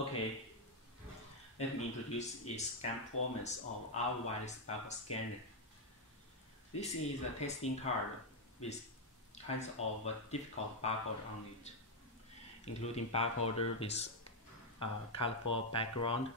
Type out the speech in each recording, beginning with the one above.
Okay, let me introduce its scan performance of our wireless barcode scanner. This is a testing card with kinds of difficult barcode on it, including barcode with uh, colorful background,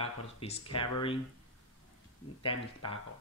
barcode with covering, damaged barcode.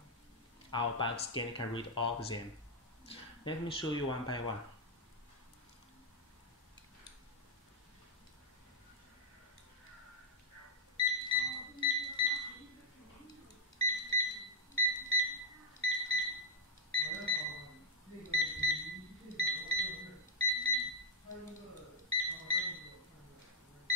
Our barcode scanner can read all of them. Let me show you one by one.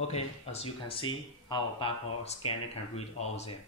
Okay, as you can see, our barcode scanner can read all of them.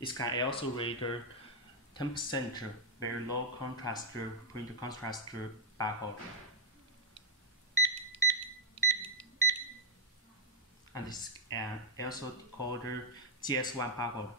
It can also read the 10% very low contrast print contrast barcode. And it's uh, also called GS1 barcode,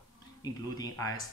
including IS,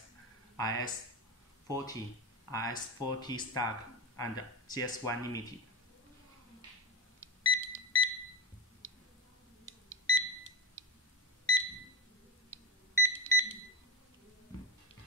IS40, IS40 stock, and GS1 limited.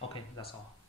Okay, that's all.